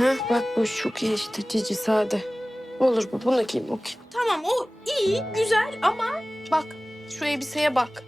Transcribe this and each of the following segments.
Ha, bak bu çok iyi işte cici sade. Olur bu bunu giyeyim okey. Tamam o iyi, güzel ama bak şu elbiseye bak.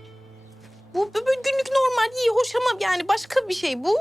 Bu bu- günlük normal, iyi, hoş ama yani başka bir şey bu.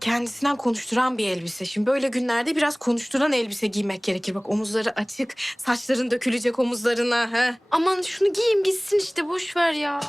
Kendisinden konuşturan bir elbise. Şimdi böyle günlerde biraz konuşturan elbise giymek gerekir. Bak omuzları açık, saçların dökülecek omuzlarına. He. Aman şunu giyeyim gitsin işte boş ver ya.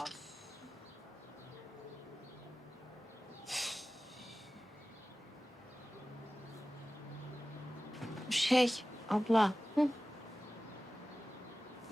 Şey abla.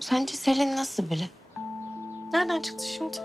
Sence Selin nasıl biri? Nereden çıktı şimdi?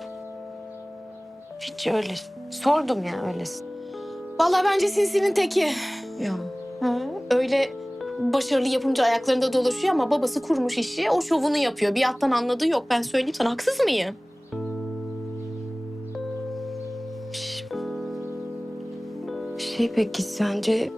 Hiç öyle. Sordum ya öylesin. Vallahi bence sinsinin teki. Ya. Öyle başarılı yapımcı ayaklarında dolaşıyor ama babası kurmuş işi. O şovunu yapıyor. Bir alttan anladığı yok. Ben söyleyeyim sana haksız mıyım? Şey peki sence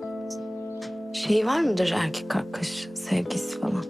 şey var mıdır erkek arkadaş sevgisi falan?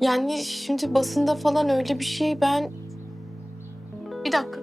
Yani şimdi basında falan öyle bir şey ben... Bir dakika.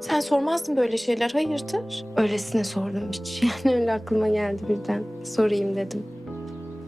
Sen sormazdın böyle şeyler. Hayırdır? Öylesine sordum hiç. Yani öyle aklıma geldi birden. Sorayım dedim.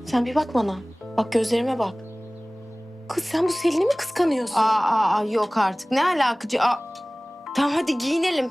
Sen bir bak bana. Bak gözlerime bak. Kız sen bu Selin'i mi kıskanıyorsun? Aa, aa, aa, yok artık. Ne alakacı? Aa. Tamam hadi giyinelim.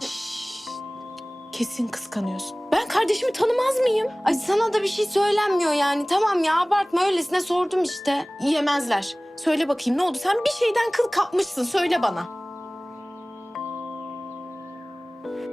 Kesin kıskanıyorsun. Ben kardeşimi tanımaz mıyım? Ay sana da bir şey söylenmiyor yani. Tamam ya abartma öylesine sordum işte. Yemezler. Söyle bakayım ne oldu? Sen bir şeyden kıl kapmışsın. Söyle bana.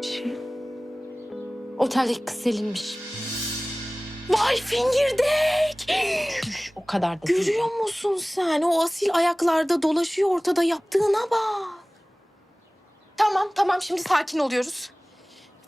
Şey. Oteldeki kız Selin'miş. Vay fingirdek! O kadar da değil. Görüyor musun sen? O asil ayaklarda dolaşıyor ortada yaptığına bak. Tamam tamam şimdi sakin oluyoruz.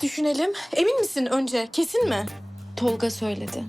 Düşünelim. Emin misin önce? Kesin mi? Tolga söyledi.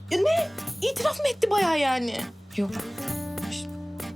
İtiraf mı etti bayağı yani? Yok.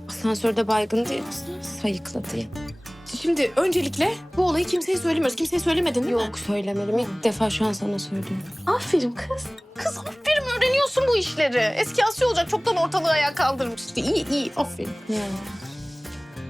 Asansörde baygın diye sayıkladı ya. Şimdi öncelikle bu olayı kimseye söylemiyoruz. Kimseye söylemedin değil mi? Yok söylemedim. İlk defa şu an sana söylüyorum. Aferin kız. Kız aferin öğreniyorsun bu işleri. Eski Asya olacak çoktan ortalığı ayağa kaldırmıştı. İyi iyi aferin. Yani.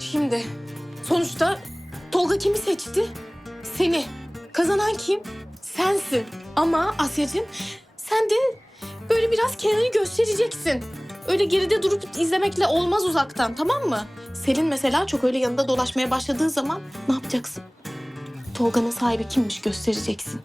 Şimdi sonuçta Tolga kimi seçti? Seni. Kazanan kim? Sensin. Ama Asya'cığım sen de böyle biraz kendini göstereceksin. Öyle geride durup izlemekle olmaz uzaktan tamam mı? Selin mesela çok öyle yanında dolaşmaya başladığı zaman ne yapacaksın? Tolga'nın sahibi kimmiş göstereceksin.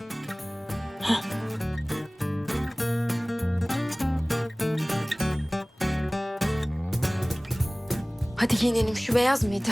Hadi giyinelim. Şu beyaz mıydı?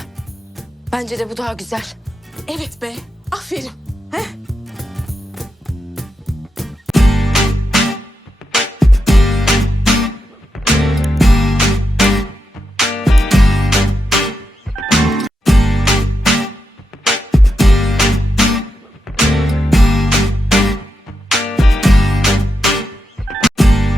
Bence de bu daha güzel. Evet be aferin.